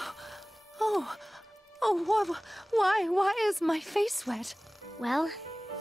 Oh, oh, oh wh why? Why is my face wet? Well,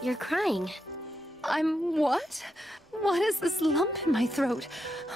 you're crying. I'm what? What is this lump in my throat?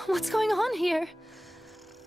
What's going on here?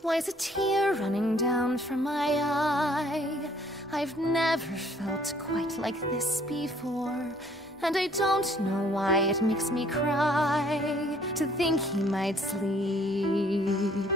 Why is a tear running down from my eye? I've never felt quite like this before. And I don't know why it makes me cry To think he might sleep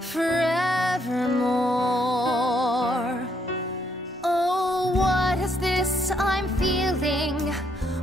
forevermore is this I'm feeling?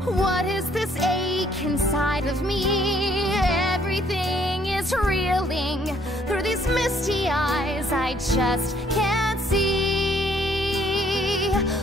What is this ache inside of me? Everything is reeling Through these misty eyes I just can't see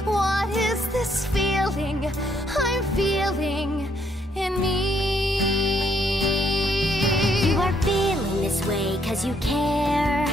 What is this feeling I'm feeling in me? You are feeling this way cause you care.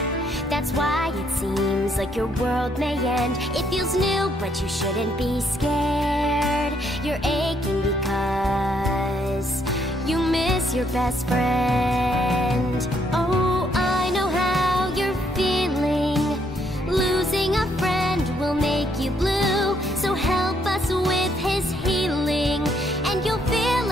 That's why it seems like your world may end. It feels new, but you shouldn't be scared. You're aching because you miss your best friend.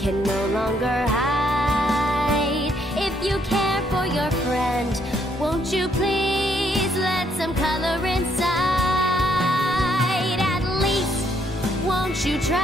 Can no longer hide. If you care for your friend, won't you please let some color inside? At least, won't you try?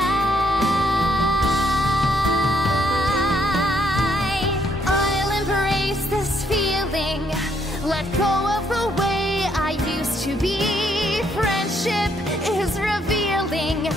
I'll embrace this feeling. Let go of the way I used to be. Friendship is revealing,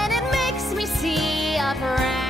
and it makes me see a brand